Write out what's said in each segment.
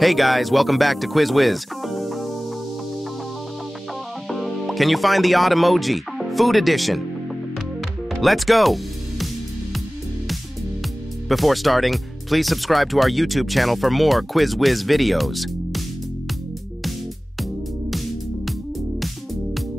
Hey guys, welcome back to QuizWiz. Can you find the odd emoji? Food edition. Let's go! Before starting, please subscribe to our YouTube channel for more QuizWiz videos.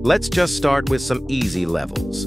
Let's just start with some easy levels.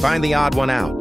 Find the odd one out.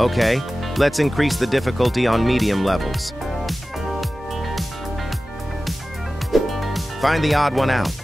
Okay, let's increase the difficulty on medium levels. Find the odd one out.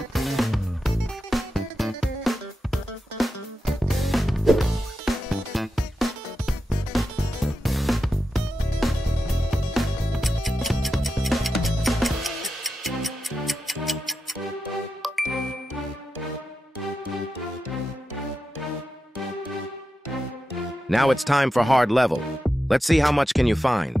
Now it's time for hard level. Let's see how much can you find.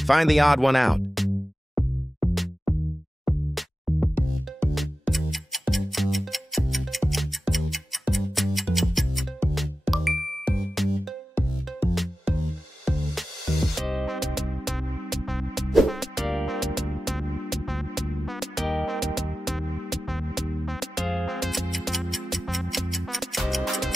Find the odd one out.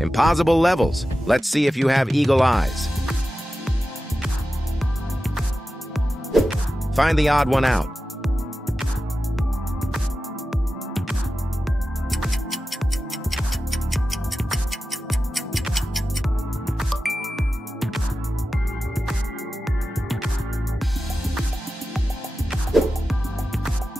Impossible levels. Let's see if you have eagle eyes. Find the odd one out.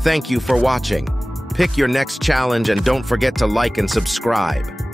Thank you for watching. Pick your next challenge and don't forget to like and subscribe.